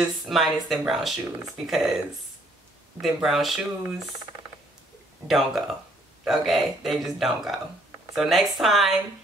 Just minus them brown shoes because them brown shoes don't go. Okay? They just don't go. So next time,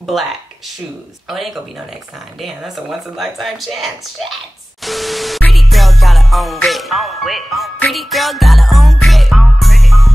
black shoes. Oh, it ain't gonna be no next time. Damn, that's a once in a lifetime chance. Shit. Pretty girl got her own whip. Pretty girl got her own grip.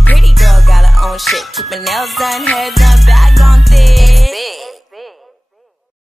Pretty girl got her own shit. Keep her nails done, hair done, bag on thick.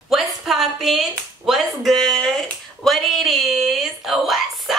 What's poppin'? What's good? What it is? What's up?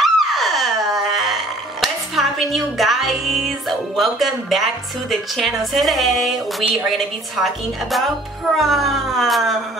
What's poppin', you guys? Welcome back to the channel. Today, we are gonna be talking about prom.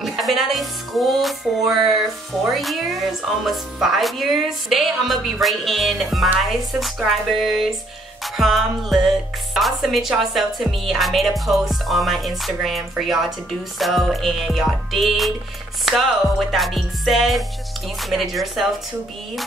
I've been out of school for four years, almost five years. Today, I'm gonna be rating my subscribers prom looks. Y'all submit yourself to me. I made a post on my Instagram for y'all to do so and y'all did. So with that being said, you submitted yourself to be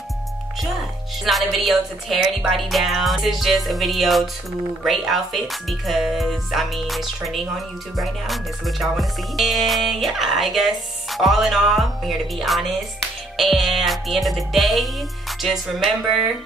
judged. It's not a video to tear anybody down. This is just a video to rate outfits because I mean it's trending on YouTube right now. This is what y'all want to see. And yeah, I guess all in all, I'm here to be honest. And at the end of the day, just remember,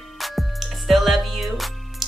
I still love you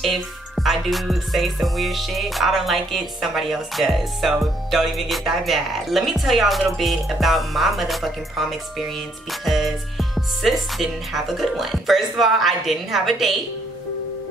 if I do say some weird shit, I don't like it, somebody else does. So don't even get that mad. Let me tell y'all a little bit about my motherfucking prom experience because sis didn't have a good one. First of all, I didn't have a date,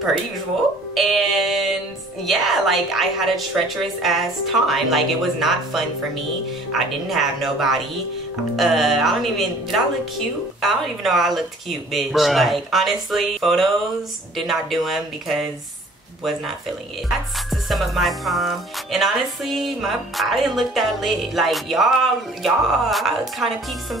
per usual. And yeah, like I had a treacherous ass time. Like it was not fun for me. I didn't have nobody. Uh, I don't even, did I look cute? I don't even know I looked cute, bitch. Bruh. Like honestly, photos did not do them because was not feeling it. That's to sum up my prom. And honestly, my I didn't look that lit. Like y'all, y'all, I kind of peeped some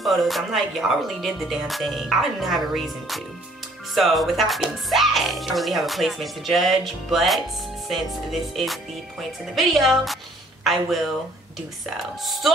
photos. I'm like, y'all really did the damn thing. I didn't have a reason to. So with that being said, I really have a placement to judge, but since this is the point of the video, I will do so. So,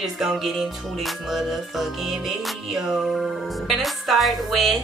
just gonna get into this motherfucking video. We're gonna start with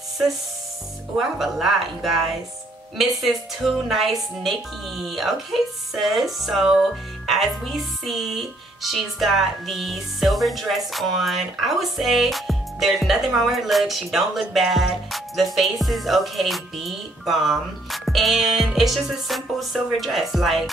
sis. Oh, I have a lot, you guys. Mrs. Too Nice Nikki. Okay, sis. So, as we see, she's got the silver dress on. I would say there's nothing wrong with her look. She don't look bad. The face is okay, B bomb. And it's just a simple silver dress. Like,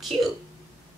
cute.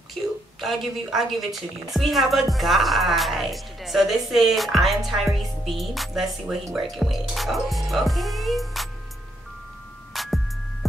Cute. I'll give you I'll give it to you. So we have a guy. So this is I am Tyrese B. Let's see what he working with. Oh, okay.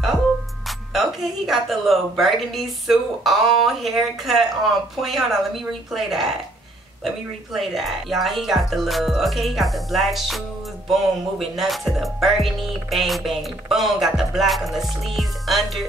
Oh, okay. He got the little burgundy suit on, haircut on point. Hold on, let me replay that. Let me replay that. Y'all, he got the little, okay, he got the black shoes, boom, moving up to the burgundy, bang, bang, boom, got the black on the sleeves, under,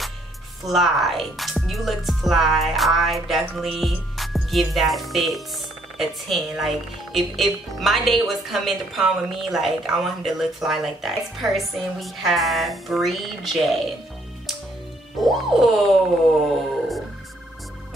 fly. You looked fly. I definitely give that fit a 10. Like, if, if my date was coming to prom with me, like, I want him to look fly like that. Next person, we have Bree J. Ooh.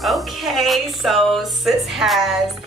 Okay, so sis has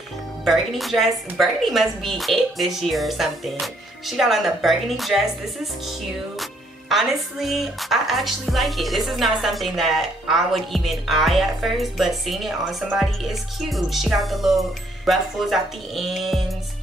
burgundy dress. Burgundy must be it this year or something. She got on the burgundy dress. This is cute. Honestly, I actually like it. This is not something that I would even eye at first, but seeing it on somebody is cute. She got the little ruffles at the ends,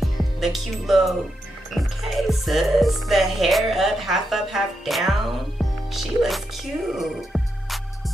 the cute little, okay sis, the hair up, half up, half down. She looks cute.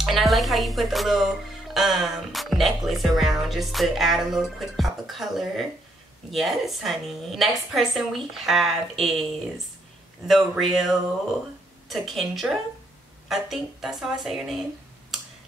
And I like how you put the little um, necklace around just to add a little quick pop of color. Yes, honey. Next person we have is the real Takendra. I think that's how I say your name.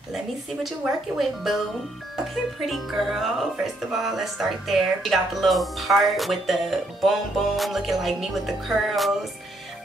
Let me see what you're working with, boo. Okay, pretty girl. First of all, let's start there. You got the little part with the boom boom looking like me with the curls.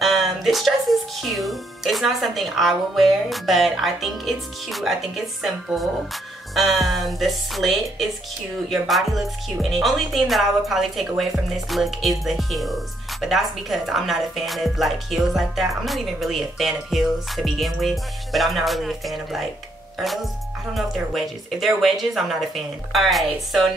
Um, this dress is cute. It's not something I would wear, but I think it's cute. I think it's simple. Um, the slit is cute. Your body looks cute. And the only thing that I would probably take away from this look is the heels. But that's because I'm not a fan of like heels like that. I'm not even really a fan of heels to begin with. But I'm not really a fan of like, are those, I don't know if they're wedges. If they're wedges, I'm not a fan. All right, so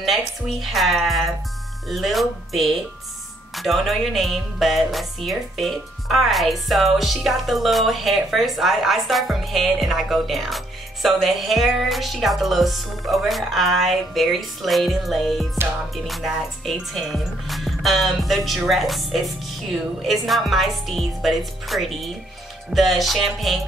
next we have Lil Bits Don't know your name, but let's see your fit. All right, so she got the little hair. First, I, I start from head and I go down. So the hair, she got the little swoop over her eye, very slayed and laid. So I'm giving that a 10. Um, the dress is cute. It's not my steez, but it's pretty the champagne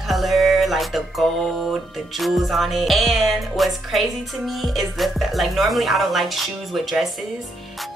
color like the gold the jewels on it and what's crazy to me is the like normally i don't like shoes with dresses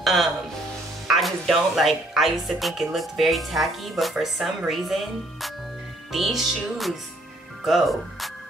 um i just don't like i used to think it looked very tacky but for some reason these shoes go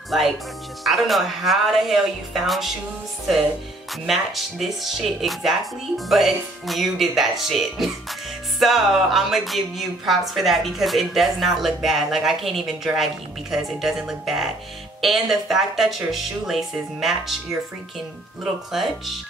like i don't know how the hell you found shoes to match this shit exactly but you did that shit So I'm gonna give you props for that because it does not look bad. Like I can't even drag you because it doesn't look bad. And the fact that your shoelaces match your freaking little clutch,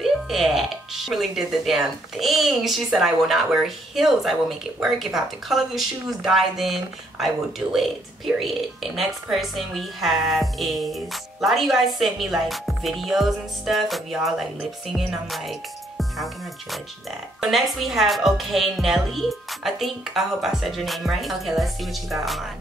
bitch. Really did the damn thing. She said, I will not wear heels. I will make it work. If I have to color the shoes, dye them, I will do it, period. And next person we have is, a lot of you guys sent me like videos and stuff of y'all like lip singing. I'm like, how can I judge that? So next we have Okay Nelly. I think, I hope I said your name right. Okay, let's see what you got on.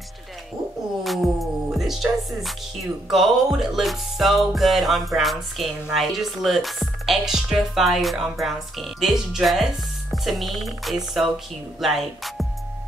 Ooh, this dress is cute. Gold looks so good on brown skin. Like, it just looks extra fire on brown skin. This dress, to me, is so cute. Like,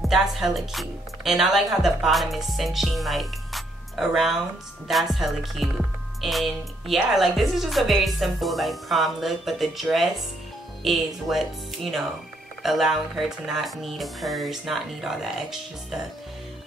that's hella cute. And I like how the bottom is cinching, like, around. That's hella cute. And yeah, like, this is just a very simple, like, prom look. But the dress is what's, you know, allowing her to not need a purse, not need all that extra stuff.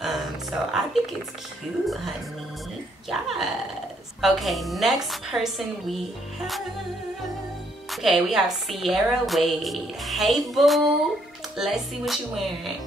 Um, so I think it's cute, honey. Yes. Okay, next person we have. Okay, we have Sierra Wade. Hey, boo. Let's see what you wearing.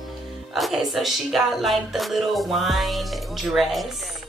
Okay, so she got like the little wine dress.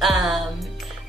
Um,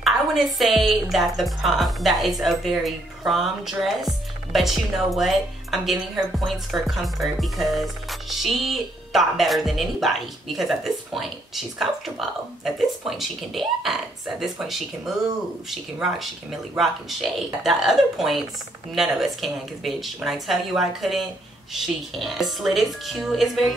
I wouldn't say that the prom that is a very prom dress but you know what? I'm giving her points for comfort because she thought better than anybody because at this point she's comfortable. At this point she can dance. At this point she can move. She can rock. She can really rock and shake. At that other points none of us can because bitch when i tell you i couldn't she can the slit is cute. It's very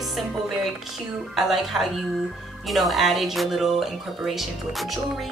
simple very cute. I like how you you know added your little incorporations with the jewelry.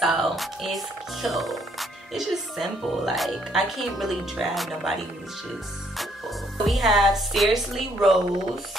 So it's cute it's just simple. Like I can't really drag nobody who's just simple. We have Seriously Rose.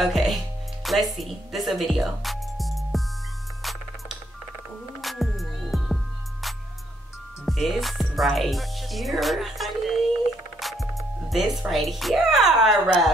Okay, let's see. This is a video. Ooh. This right here, honey. This right here.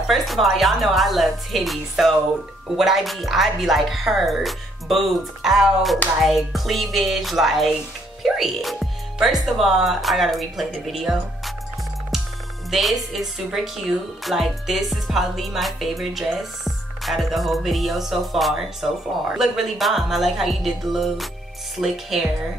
First of all, y'all know I love titties. So would I be, I'd be like her, boobs out, like cleavage, like period. First of all, I gotta replay the video. This is super cute. Like this is probably my favorite dress out of the whole video so far. So far. Look really bomb. I like how you did the little slick hair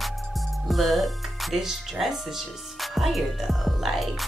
look. This dress is just fire though. Like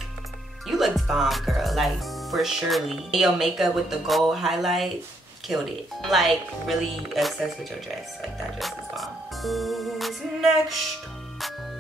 you looked bomb girl. Like for surely. Your makeup with the gold highlight killed it. I'm like really obsessed with your dress. Like that dress is bomb. Who's next?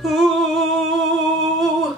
Ooh.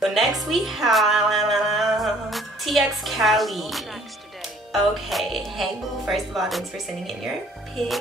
So next we have TX Cali. Okay, hey boo. First of all, thanks for sending in your pic.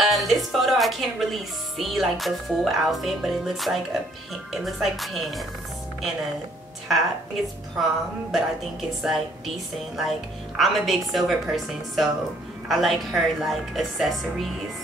Um, this photo I can't really see like the full outfit, but it looks like a it looks like pants and a top. It's prom, but I think it's like decent. Like I'm a big silver person, so I like her like accessories.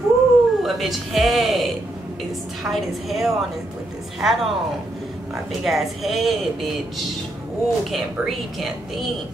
Woo, a bitch head is tight as hell on this with this hat on. My big ass head, bitch. Ooh, can't breathe, can't think.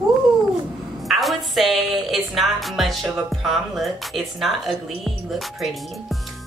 Ooh. I would say it's not much of a prom look. It's not ugly, you look pretty.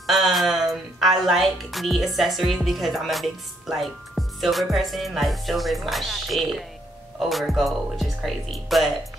Um, I like the accessories because I'm a big like silver person. Like silver is my shit over gold, which is crazy. But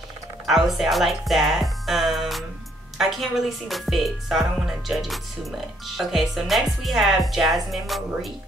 I would say I like that. Um, I can't really see the fit, so I don't want to judge it too much. Okay, so next we have Jasmine Marie.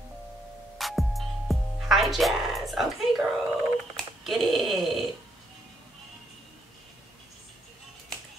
Hi, Jazz. Okay, girl. Get it.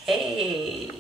Hey.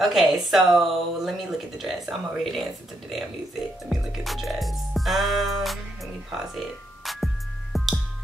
Okay, so let me look at the dress. I'm over here dancing to the damn music. Let me look at the dress. Um, let me pause it.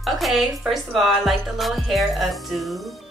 Okay, first of all, I like the little hair updo.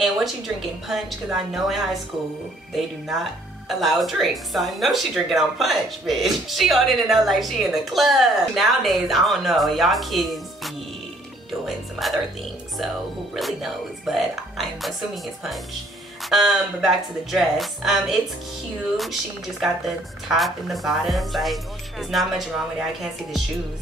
And what you drinking? Punch? Because I know in high school, they do not allow drinks. So I know she drinking on punch, bitch. She holding it up like she in the club. Nowadays, I don't know. Y'all kids be doing some other things. So who really knows? But I'm assuming it's punch. Um, but back to the dress. Um, it's cute. She just got the top and the bottoms. Like, there's not much wrong with it. I can't see the shoes,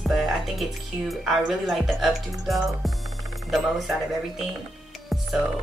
but I think it's cute. I really like the updo though, the most out of everything. So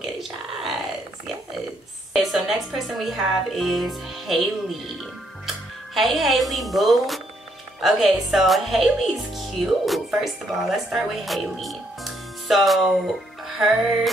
Get it, shots. Yes. Okay, so next person we have is Haley. Hey, Haley, boo. Okay, so Haley's cute. First of all, let's start with Haley. So her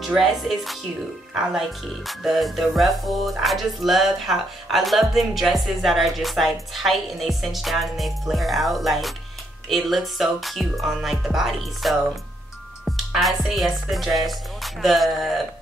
dress is cute i like it the the ruffles i just love how i love them dresses that are just like tight and they cinch down and they flare out like it looks so cute on like the body so i say yes to the dress the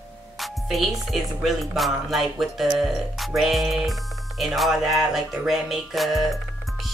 face is really bomb like with the red and all that like the red makeup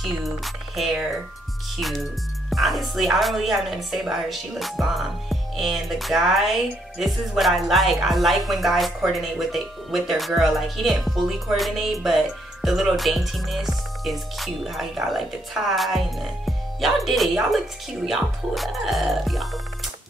cute hair cute. Honestly i don't really have nothing to say about her. She looks bomb. And the guy this is what i like. I like when guys coordinate with it with their girl. Like he didn't fully coordinate but the little daintiness is cute. How he got like the tie and the y'all did it. Y'all looked cute. Y'all pulled up. Y'all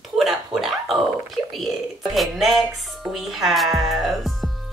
pulled up pulled out period okay next we have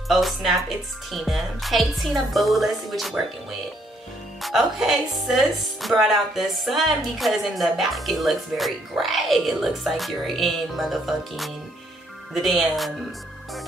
oh snap it's tina hey tina boo let's see what you're working with okay, sis brought out the sun because in the back it looks very gray. It looks like you're in motherfucking the damn,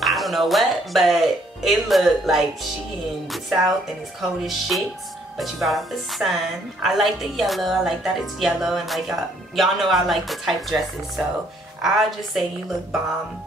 I don't know what, but it looked like she in the south and it's cold as shit. But you brought out the sun. I like the yellow. I like that it's yellow. And like y'all, know I like the tight dresses. So I'll just say you look bomb.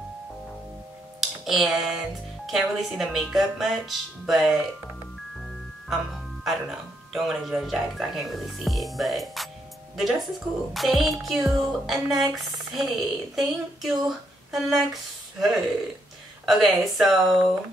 And can't really see the makeup much, but I'm I don't know don't want to judge that because I can't really see it, but the dress is cool. Thank you, next, hey, thank you, next, hey. Okay, so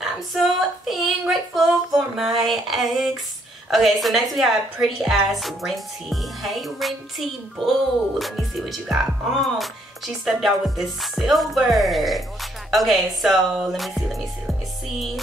I'm so being grateful for my ex. Okay, so next we have pretty ass Renty. Hey Renty, boo. Let me see what you got on. She stepped out with this silver. Okay, so let me see, let me see, let me see.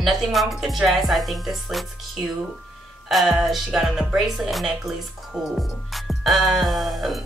Nothing wrong with the dress. I think this looks cute. Uh, she got on a bracelet, a necklace, cool. Um,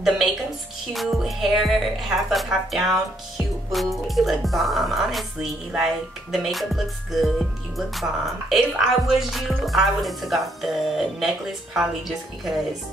the makeup's cute. Hair half up, half down, cute boo. You look bomb, honestly. Like the makeup looks good. You look bomb. If I was you, I would have took off the necklace probably just because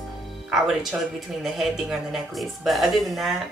I would have chose between the head thing or the necklace. But other than that,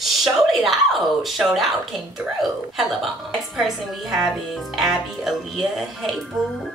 showed it out. Showed out, came through. Hella bomb. Next person we have is Abby Aaliyah. Hey, boo.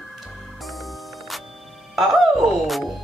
Oh.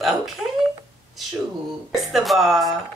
Okay. Shoot. First of all,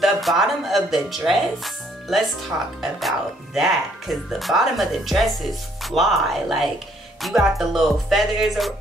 the bottom of the dress, let's talk about that. Because the bottom of the dress is fly. Like, you got the little feathers. Or,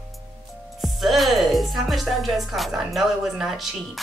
sus, how much that dress cost? I know it was not cheap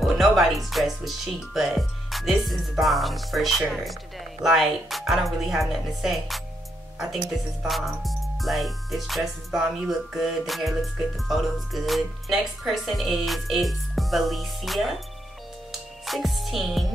well nobody's dress was cheap but this is bomb for sure. like i don't really have nothing to say. I think this is bomb. Like this dress is bomb. You look good. The hair looks good. The photo's good. Next person is it's Valicia 16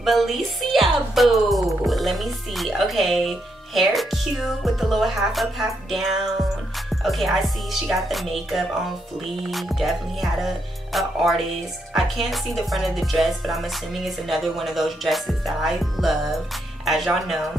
Valicia boo. Let me see. Okay. Hair cute with the little half up half down okay i see she got the makeup on fleek definitely had a an artist. I can't see the front of the dress, but I'm assuming it's another one of those dresses that I love, as y'all know.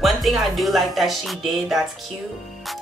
One thing I do like that she did that's cute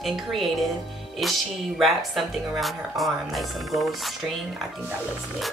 and creative is she wrapped something around her arm, like some gold string. I think that looks lit.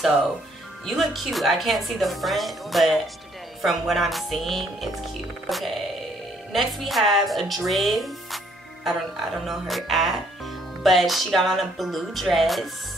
So, you look cute. I can't see the front, but from what I'm seeing, it's cute. Okay, next we have a Driv. I don't, I don't know her at, but she got on a blue dress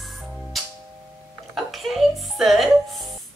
Okay, sis.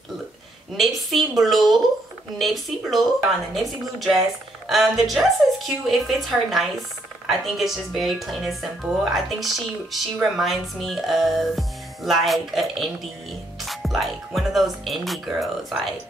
Nipsey Blue. Nipsey Blue. On the Nipsey Blue dress. Um, the dress is cute. It fits her nice. I think it's just very plain and simple. I think she she reminds me of like an indie, like one of those indie girls. Like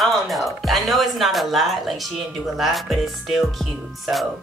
I don't know. I know it's not a lot. Like she didn't do a lot, but it's still cute. So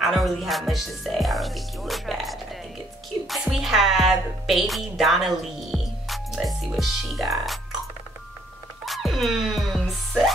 I don't really have much to say. I don't think you look bad. I think it's cute. Next we have baby Donna Lee. Let's see what she got. Hmm, sis.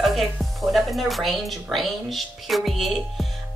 Okay, pulled up in the range, range, period.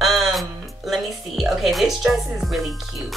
Um, let me see. Okay, this dress is really cute.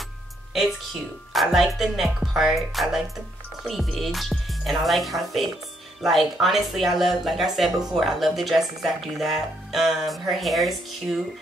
It's cute. I like the neck part. I like the cleavage. And I like how it fits. Like, honestly, I love, like I said before, I love the dresses that do that. Um, her hair is cute.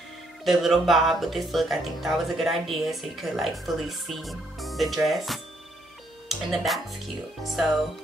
The little bob with this look, I think that was a good idea. So you could, like, fully see the dress. And the back's cute. So,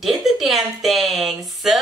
did the damn thing, sus.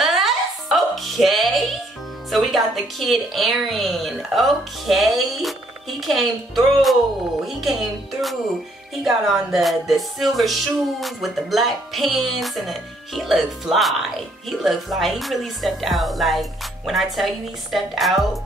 Okay. So we got the kid Aaron. Okay. He came through. He came through. He got on the, the silver shoes with the black pants and the, he looked fly. He looked fly. He really stepped out. Like when I tell you he stepped out,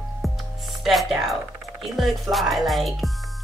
stepped out. He looked fly. Like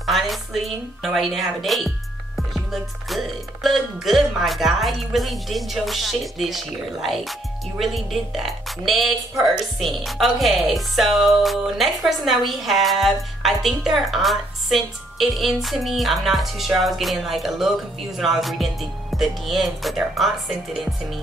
honestly, nobody didn't have a date Cause you looked good. look good, my guy. You really did your shit this year. Like, you really did that. Next person. Okay, so next person that we have, I think their aunt sent it in to me. I'm not too sure. I was getting like a little confused when I was reading the, the DMs, but their aunt sent it into me.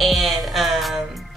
And um,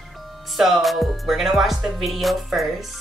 so we're gonna watch the video first.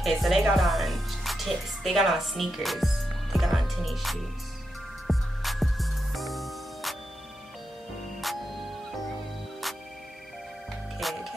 Okay, so they got on tips. They got on sneakers. They got on tennis shoes.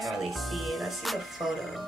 Can't really see it. I see the photo.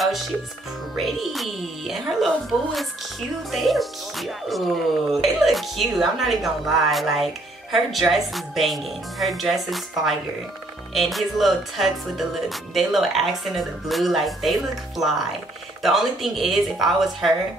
Oh, she's pretty. And her little boo is cute. They are cute. They look cute. I'm not even gonna lie. Like, her dress is banging. Her dress is fire and his little tux with the little, they little accent of the blue, like they look fly. The only thing is, if I was her,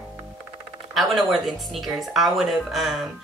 I wouldn't have worn them sneakers. I would have um,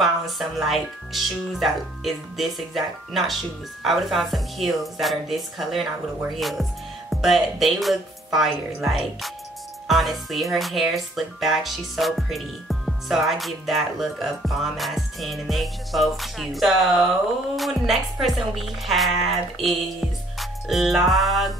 found some like shoes that is this exact, not shoes. I would have found some heels that are this color and I would have wore heels. But they look fire. Like honestly, her hair slicked back. She's so pretty. So I give that look a bomb ass 10 and they both cute. So next person we have is Log.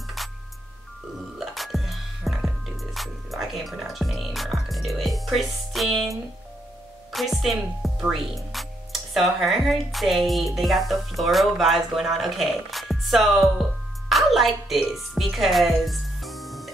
We're not gonna do this. I can't pronounce your name. We're not gonna do it. Kristen, Kristen Bree. So her and her date, they got the floral vibes going on. Okay, so I like this because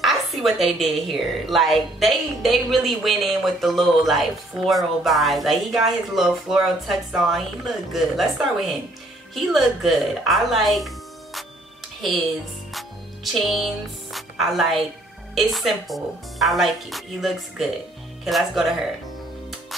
I see what they did here. Like they they really went in with the little like floral vibes. Like he got his little floral tux on. He looked good. Let's start with him. He looked good. I like his chains. I like it's simple. I like it. He looks good. Okay, let's go to her.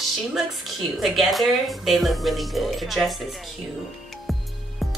She looks cute. Together, they look really good. The dress is cute.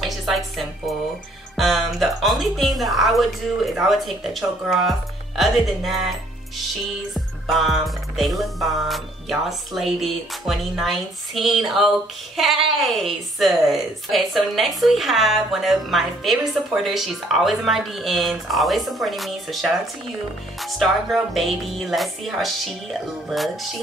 It's just like simple. Um, the only thing that I would do is I would take the choker off other than that, she's bomb. They look bomb. Y'all slated 2019. Okay, sis. Okay, so next we have one of my favorite supporters. She's always in my DMs, always supporting me. So shout out to you, Star Girl Baby. Let's see how she looks. She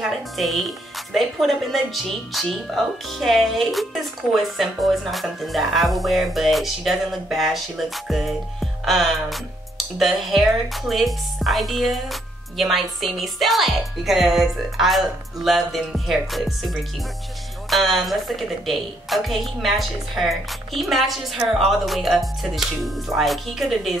had a date. So they put up in the Jeep Jeep. Okay. It's cool, it's simple. It's not something that I would wear, but she doesn't look bad. She looks good. Um, the hair clips idea you might see me steal it. Because I love them hair clips super cute. Um let's look at the date. Okay he matches her. He matches her all the way up to the shoes. Like he could have did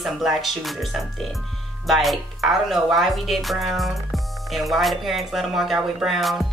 some black shoes or something. Like I don't know why we did brown and why the parents let him walk out with brown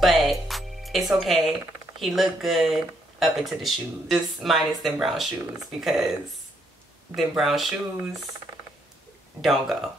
but it's okay. He looked good up into the shoes. Just minus them brown shoes because them brown shoes don't go.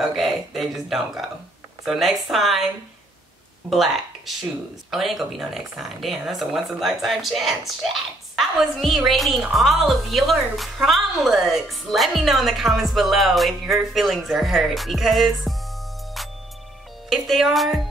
Okay? They just don't go. So next time, black shoes. Oh, it ain't gonna be no next time. Damn, that's a once in a lifetime chance. Shit. That was me rating all of your prom looks. Let me know in the comments below if your feelings are hurt because if they are,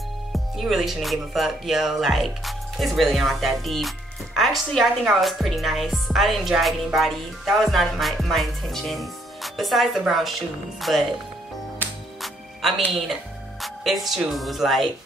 you really shouldn't give a fuck, yo. Like, it's really not that deep. Actually, I think I was pretty nice. I didn't drag anybody. That was not my, my intentions besides the brown shoes but I mean it's shoes like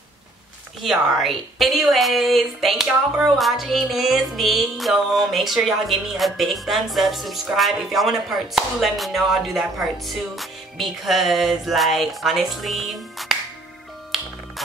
he alright. Anyways thank y'all for watching. This video make sure y'all give me a big thumbs up. Subscribe. If y'all want a part two let me know. I'll do that part two because like honestly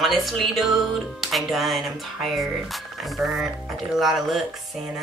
honestly dude i'm done. I'm tired. I'm burnt. I did a lot of looks and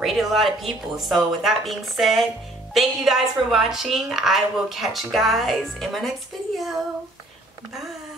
rated a lot of people. So with that being said thank you guys for watching. I will catch you guys in my next video Bye.